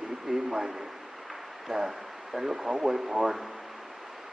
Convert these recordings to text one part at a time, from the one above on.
ถีปีใหม่เนี่ยนะฉันก็ขออวยพร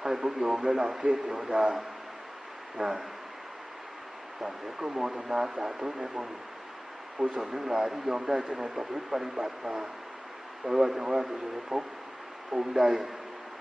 ให้พวกโยมและเราเทพเทวดานะจากนี้ก็โมทนาสาธุในบุญกุศลทั้งหลายที่โยมได้จริญประพฤติปฏิบัติมาไม่ว่าจะว่าจะอยู่ในภพภูมิใด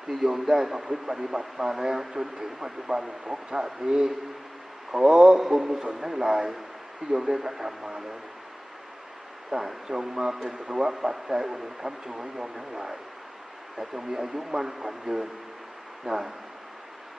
ที่โยมได้ประพฤติปฏิบัติมาแล้ว จนถึงปัจจุบันภพชาตินี้ ขอบุญกุศลทั้งหลายที่โยมได้กระทำมาแล้ว จงมาเป็นปฐวะปัจจัยอุดหนุนคำชูให้โยมทั้งหลาย แต่จงมีอายุมั่นขวัญยืนนะ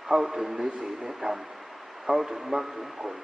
เข้าถึงในสีในธรรม เข้าถึงมรรคถึงผล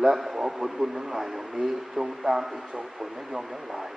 และขอผลบุญทั้งหลายเหล่านี้ จงตามติดส่งผลให้โยมทั้งหลาย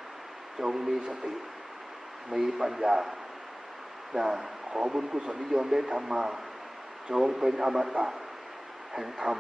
จงมีสติ มีปัญญานะขอบุญกุศลนิยมได้ทำมา จงเป็นอมตะ แห่งธรรม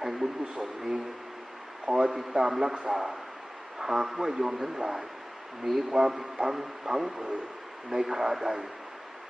แห่งบุญกุศลนี้ คอยติดตามรักษา หากว่าโยมทั้งหลาย มีความผิดพังพังเผยในคาใด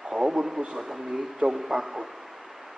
ขอบุญกุศลทั้งนี้จงปรากฏ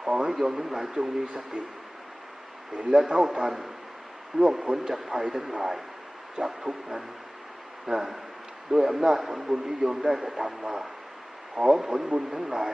ขอให้โยมทั้งหลายจงมีสติ เห็นและเท่าทันล่วงพ้นจากภัยทั้งหลายจากทุกนั้นนะด้วยอำนาจผลบุญที่โยมได้กระทำมา ขอผลบุญทั้งหลาย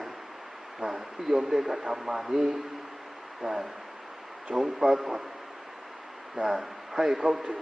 นะที่โยมได้กระทำมานี้นะจงปรากฏนะให้เข้าถึง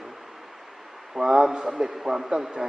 ความสำเร็จความตั้งใจ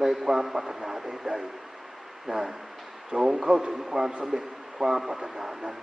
ในความปรารถนาใดๆนะจงเข้าถึงความสำเร็จความปรารถนานั้น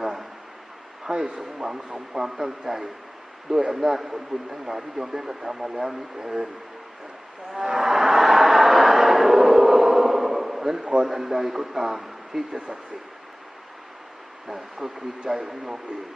นะให้สมหวังสมความตั้งใจ ด้วยอำนาจผลบุญทั้งหลายที่โยมได้กระทำมาแล้วนี้เถิดนั้นพรอันใดก็ตามที่จะศักดิ์สิทธิ์นะก็คือใจของโยมเอง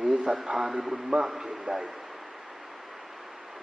มีศรัทธาในบุญมากเพียงใด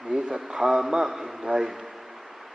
มีศรัทธามากเพียงใด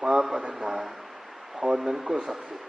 ความปรารถนาพรนั้นก็ศักดิ์สิทธิ์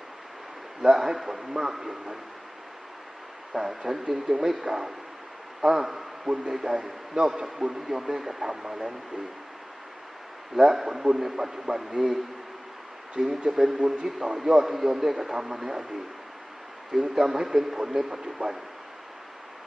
และให้ผลมากเพียงนั้น แต่ฉันจึงจึงไม่กล่าวอ้าบุญใด ๆ นอกจากบุญที่โยมได้กระทำมาแล้วนั่นเองและผลบุญในปัจจุบันนี้ จึงจะเป็นบุญที่ต่อยอดที่โยมได้กระทำมาในอดีต จึงทำให้เป็นผลในปัจจุบัน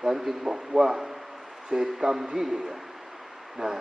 ดังนั้นจึงบอกว่าเศษกรรมที่เหลือนะ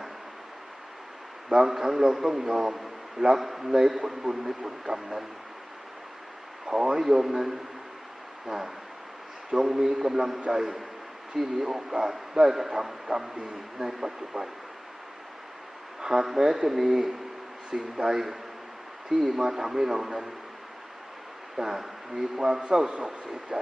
บางครั้งเราต้องยอมรับในผลบุญในผลกรรมนั้น ขอให้โยมนั้นจงมีกำลังใจที่มีโอกาสได้กระทำกรรมดีในปัจจุบัน หากแม้จะมีสิ่งใดที่มาทำให้เรานั้นมีความเศร้าโศกเสียใจ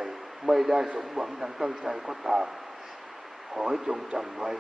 ไม่ได้สมหวังดังตั้งใจก็ตาม ขอให้จงจำไว้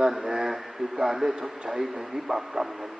นั่นแน่คือการได้ชดใช้ในวิบากกรรมนั้น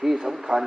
ที่สำคัญ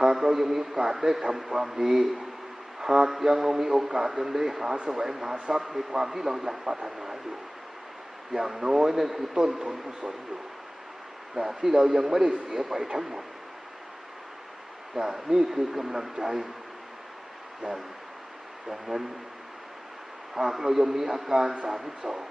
หากเรายังมีโอกาสได้ทำความดี หากยังเรามีโอกาสยังได้หาแสวงหาทรัพย์ในความที่เราอยากปรารถนาอยู่ อย่างน้อยนั่นคือต้นทุนกุศลอยู่นะที่เรายังไม่ได้เสียไปทั้งหมดนะนี่คือกำลังใจนะอย่างนั้น หากเรายังมีอาการสามสอง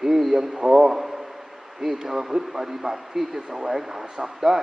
ที่ยังพอที่จะประพฤติปฏิบัติที่จะแสวงหาทรัพย์ได้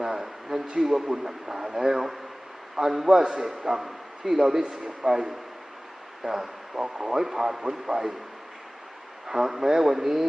นะนั่นชื่อว่าบุญหนักหนาแล้ว อันว่าเศษกรรมที่เราได้เสียไปนะก็ขอให้ผ่านพ้นไป หากแม้วันนี้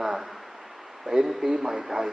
นะเป็นปีใหม่ไทย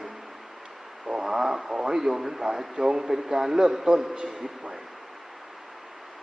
ขอหาขอให้โยมทั้งหลายจงเป็นการเริ่มต้นชีวิตใหม่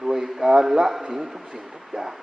ด้วยการละทิ้งทุกสิ่งทุกอย่าง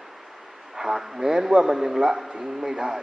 หากแม้นว่ามันยังละทิ้งไม่ได้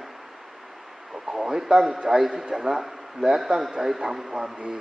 ก็ขอให้ตั้งใจที่จะละและตั้งใจทำความดี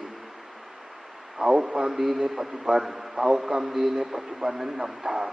เอาความดีในปัจจุบัน เอากรรมดีในปัจจุบันนั้นนำทาง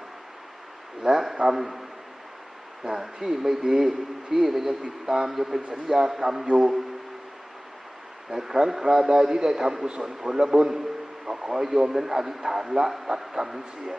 และกรรมนะที่ไม่ดีที่มันยังติดตามยังเป็นสัญญากรรมอยู่ในครั้งคราใดที่ได้ทำกุศลผลบุญก็ขอโยมนั้นอธิษฐานละตัดกรรมนั้นเสีย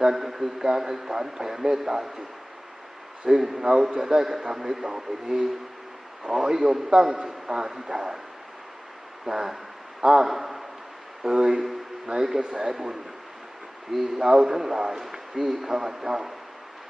นั่นก็คือการอธิษฐานแผ่เมตตาจิต ซึ่งเราจะได้กระทำในต่อไปนี้ ขอให้โยมตั้งจิตอธิษฐานนะอ้างเอ่ยในกระแสบุญ ที่เราทั้งหลายที่ข้าพเจ้า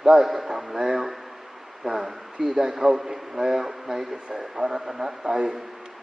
ได้กระทำแล้วนะที่ได้เข้าถึงแล้วในกระแสพระรัตนตรัย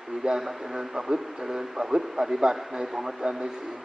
ที่ได้มาเจริญประพฤติเจริญประพฤติปฏิบัติในพรหมจรรย์ในศีล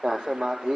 แต่สมาธิ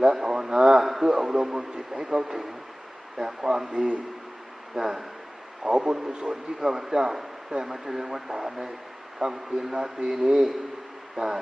และภาวนาเพื่ออบรมจิตให้เขาถึงแต่ความดีนะขอบุญกุศลที่ข้าพเจ้าได้มาเจริญวัฏฏานในคำคืนราตรีนี้นะ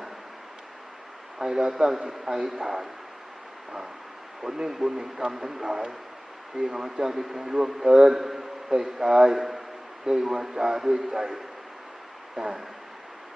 ให้เราตั้งจิตอธิษฐานอ่าผลแห่งบุญแห่งกรรมทั้งหลาย ที่ข้าพเจ้าได้เคยร่วมเกินด้วยกายด้วยวาจาด้วยใจนะ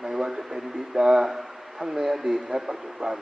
ไม่ว่าจะเป็นบิดาทั้งในอดีตและปัจจุบัน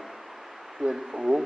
เพื่อนฝูง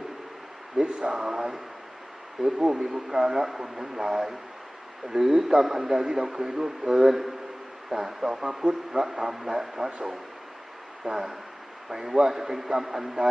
มิตรสหาย หรือผู้มีบุการะคุณทั้งหลาย หรือกรรมอันใดที่เราเคยร่วมเกินต่อพระพุทธพระธรรมและพระสงฆ์ไม่ว่าจะเป็นกรรมอันใด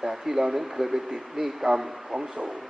แต่ที่เรานั้นเคยไปติดหนี้กรรมของสงฆ์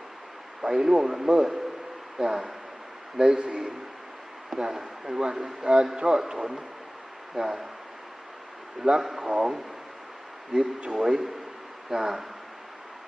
ไปล่วงละเมิดในศีลไม่ว่าจะเป็นการช่อฉนลักของหยิบฉวย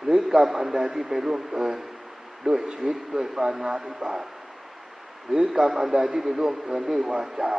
หรือกรรมอันใดที่ไปร่วงเกินด้วยชีวิตด้วยปานาธิบาตหรือกรรมอันใดที่ไปล่วงเกินด้วยวาจา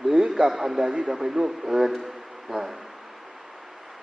หรือกรรมอันใดที่เราไปล่วงเกิน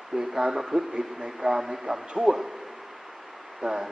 โดยการประพฤติผิดในการในกรรมชั่ว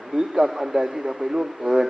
หรือกรรมอันใดที่เราไปล่วงเกิน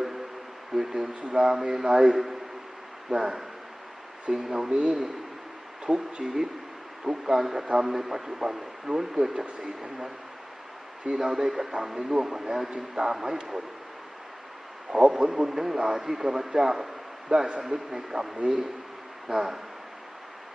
โดยดื่มสุราเมลัยสิ่งเหล่านี้ทุกชีวิต ทุกการกระทำในปัจจุบันล้วนเกิดจากศีลทั้งนั้น ที่เราได้กระทำในล่วงมาแล้วจึงตามให้ผล ขอผลบุญทั้งหลายที่ข้าพเจ้าได้สำนึกในกรรมนี้นะ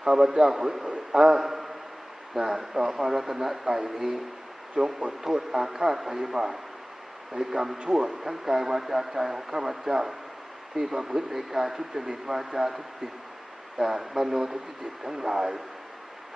ข้าพเจ้าขอเอ่ยอ้างนะต่อพระรัตนตรัยนี้ จงอดโทษอาฆาตพยาบาทในกรรมชั่วทั้งกายวาจาใจของข้าพเจ้า ที่ประพฤติในกายทุจริตวาจาทุจริตแต่มโนทุจริตทั้งหลาย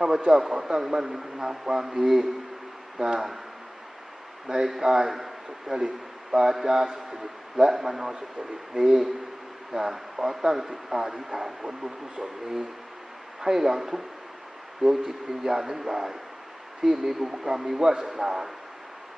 ข้าพเจ้าขอตั้งมั่นในคุณงามความดีนะในกายสุจริตวาจาสุจริตและมโนสุจริตนี้นะขอตั้งจิตอาธิฐานผลบุญกุศลนี้ ให้เราทุกดวงจิตวิญญาณทั้งหลาย ที่มีบุญกรรมมีวาสนา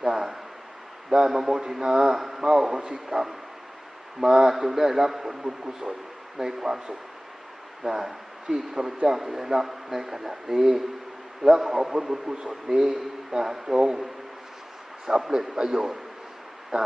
นะได้มาโมทินาเมาโหสิกรรม มาจงได้รับผลบุญกุศลในความสุขนะ ที่ข้าพเจ้าจะได้รับในขณะนี้ และขอผลบุญกุศลนี้นะจงสำเร็จประโยชน์นะ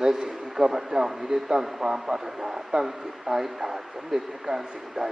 ในสิ่งที่ข้าพเจ้านี้ได้ตั้งความปรารถนาตั้งจิตอธิษฐานสำเร็จในการสิ่งใด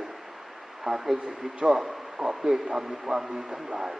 หากเป็นสิ่งที่ชอบกอบด้วยธรรมมีความดีทั้งหลาย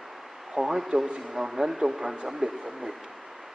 ขอให้จงสิ่งเหล่านั้นจงพลันสำเร็จสำเร็จ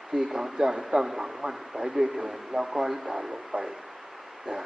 ที่ข้าพเจ้าได้ตั้งหวังมั่นไปด้วยเถิดแล้วก็อธิษฐานลงไปนะ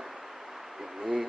อย่างนี้